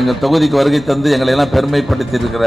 எங்கள் தொகுதிக்கு வருகை தந்து எங்களை எல்லாம் பெருமைப்படுத்தி இருக்கிற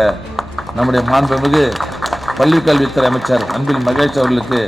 நம்முடைய மாண்புமிகு பள்ளிக்கல்வித்துறை அமைச்சர் அன்பில் மகேஷ் அவர்களுக்கு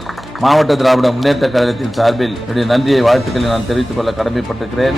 மாவட்ட திராவிட முன்னேற்ற கழகத்தின் சார்பில் என்னுடைய நன்றியை வாழ்த்துக்களை நான் தெரிவித்துக் கொள்ள கடமைப்பட்டிருக்கிறேன்.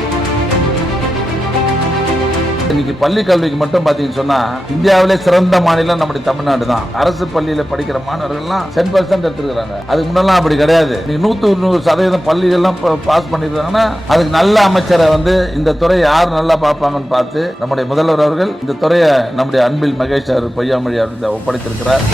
இன்னைக்கு பள்ளி கல்விக்கு மட்டும் பாத்தீங்கன்னு சொன்னா இந்தியாவிலே சிறந்த மாநிலம் நம்முடைய தமிழ்நாடு தான். அரசு பள்ளியில படிக்கிற மாணவர்கள்லாம் டென் பர்சன்ட் எடுத்துருக்காங்க அதுக்கு முன்னெல்லாம் அப்படி கிடையாது. நீ நூத்து நூறு சதவீதம் பள்ளிகள்லாம் பாஸ் பண்ணிருக்காங்கன்னா அதுக்கு நல்ல அமைச்சரை வந்து இந்த துறையை யார் நல்லா பார்ப்பாங்கன்னு பார்த்து நம்முடைய முதல்வர் அவர்கள் இந்த துறையை நம்முடைய அன்பில் மகேஷ் அவர் பொய்யாமொழி அவர்கள் ஒப்படைத்திருக்கிறார்.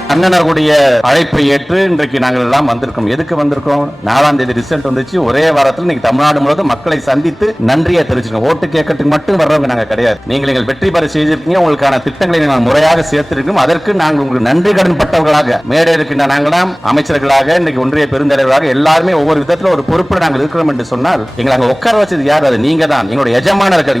அண்ணனர்களுடைய அழைப்பை ஏற்று இன்றைக்கு நாங்கள் எல்லாம் வந்திருக்கோம். எதுக்கு வந்திருக்கோம்? நாலாம் தேதி ரிசல்ட் வந்துச்சு. ஒரே வாரத்தில் இன்னைக்கு தமிழ்நாடு முழுவதும் மக்களை சந்தித்து நன்றியை தெரிவிச்சிருக்கோம் ஓட்டு கேட்கறதுக்கு மட்டும் வர்றவங்க நாங்க கிடையாது. நீங்கள் எங்கள் வெற்றி பெற செய்திருக்கீங்க. உங்களுக்கான திட்டங்களை நாங்கள் முறையாக சேர்த்திருக்கோம். அதற்கு நாங்கள் உங்களுக்கு நன்றி கடன் பட்டவர்களாக மேடை இருக்கின்ற நாங்களாம் அமைச்சர்களாக இன்னைக்கு ஒன்றிய பெருந்தலைவராக எல்லாருமே ஒவ்வொரு விதத்தில் ஒரு பொறுப்பில் நாங்கள் இருக்கிறோம் என்று சொன்னால் எங்களை அங்க உட்கார வச்சது யார்? அது நீங்க தான் எங்களுடைய எஜமானர்கள்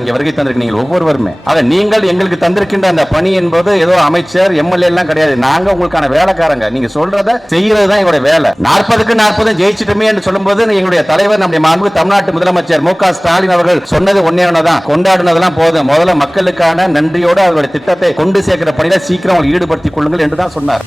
இங்க வருகை தந்திருக்கு நீங்கள் ஒவ்வொருவருமே. ஆக நீங்கள் எங்களுக்கு தந்திருக்கின்ற அந்த பணி என்பது ஏதோ அமைச்சர் எம்எல்ஏ எல்லாம் கிடையாது. நாங்க உங்களுக்கான வேலைக்காரங்க. நீங்க சொல்றத செய்யறது தான் வேலை. நாற்பதுக்கு நாற்பது ஜெயிச்சிட்டுமே என்று சொல்லும்போது எங்களுடைய தலைவர் நம்முடைய மாண்பு தமிழ்நாட்டு முதலமைச்சர் மு ஸ்டாலின் அவர்கள் சொன்னது ஒன்னே ஒண்ணுதான் கொண்டாடுனதெல்லாம் போதும். முதல்ல மக்களுக்கான நன்றியோடு அவருடைய திட்டத்தை கொண்டு சேர்க்கிற பணியில சீக்கிரம் ஈடுபடுத்திக் கொள்ளுங்கள் என்று தான் சொன்னார்.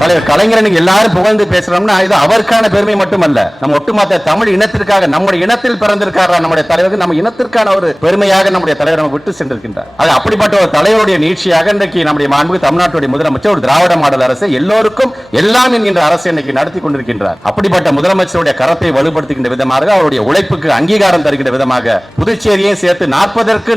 தலைவர் கலைஞரனுக்கு எல்லாரும் புகழ்ந்து பேசுறோம்னா இது அவருக்கான பெருமை மட்டுமல்ல. நம்ம ஒட்டுமொத்த தமிழ் இனத்திற்காக நம்முடைய இனத்தில் பிறந்திருக்காரா நம்முடைய தலைவருக்கு நம்ம இனத்திற்கான ஒரு பெருமையாக நம்முடைய தலைவர் நம்ம விட்டு சென்றிருக்கின்றார். அது அப்படிப்பட்ட ஒரு தலைவருடைய நீட்சியாக இன்றைக்கு நம்முடைய மாண்பு தமிழ்நாட்டுடைய முதலமைச்சர் ஒரு திராவிட மாடல் அரசு எல்லோருக்கும் எல்லாம் என்கின்ற அரசு இன்னைக்கு நடத்தி கொண்டிருக்கின்றார். அப்படிப்பட்ட முதலமைச்சருடைய கரத்தை வலுப்படுத்துகின்ற விதமாக அவருடைய உழைப்புக்கு அங்கீகாரம் தருகின்ற விதமாக புதுச்சேரியை சேர்த்து நாற்பதற்கு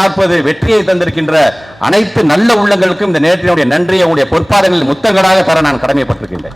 நாற்பது வெற்றியை தந்திருக்கின்ற அனைத்து நல்ல உள்ளங்களுக்கும் இந்த நேரத்தினுடைய நன்றியை உங்களுடைய பொற்பாதங்களில் முத்தங்களாக தர நான் പത്രികയുണ്ട്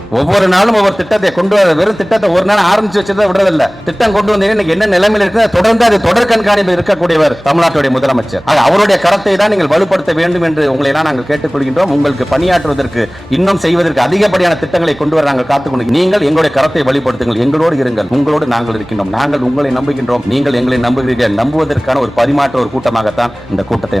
ஒவ்வொரு நாளும் ஒவ்வொரு திட்டத்தை கொண்டு வர வெறும் திட்டத்தை ஒரு நாள் ஆரம்பிச்சு வச்சதை விடுறதில்ல. திட்டம் கொண்டு வந்து இன்னைக்கு என்ன நிலைமையில் இருக்கு தொடர்ந்து அது தொடர் கண்காணிப்பு இருக்கக்கூடியவர் தமிழ்நாட்டுடைய முதலமைச்சர். அது அவருடைய கரத்தை தான் நீங்கள் வலுப்படுத்த வேண்டும் என்று உங்களை எல்லாம் நாங்கள் கேட்டுக்கொள்கின்றோம். உங்களுக்கு பணியாற்றுவதற்கு இன்னும் செய்வதற்கு அதிகப்படியான திட்டங்களை கொண்டு வர நாங்கள் காத்துக் கொண்டு நீங்கள் எங்களுடைய கரத்தை வலுப்படுத்துங்கள். எங்களோடு இருங்கள். உங்களோடு நாங்கள் இருக்கின்றோம். நாங்கள் உங்களை நம்புகின்றோம். நீங்கள் எங்களை நம்புகிறீர்கள். நம்புவதற்கான ஒரு பரிமாற்ற ஒரு கூட்டமாகத்தான் இந்த கூட்டத்தை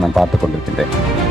நான் பார்த்துக் கொண்டிருக்கின்றேன்.